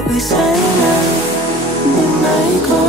ดไปใช้นั้นได้ไหมก็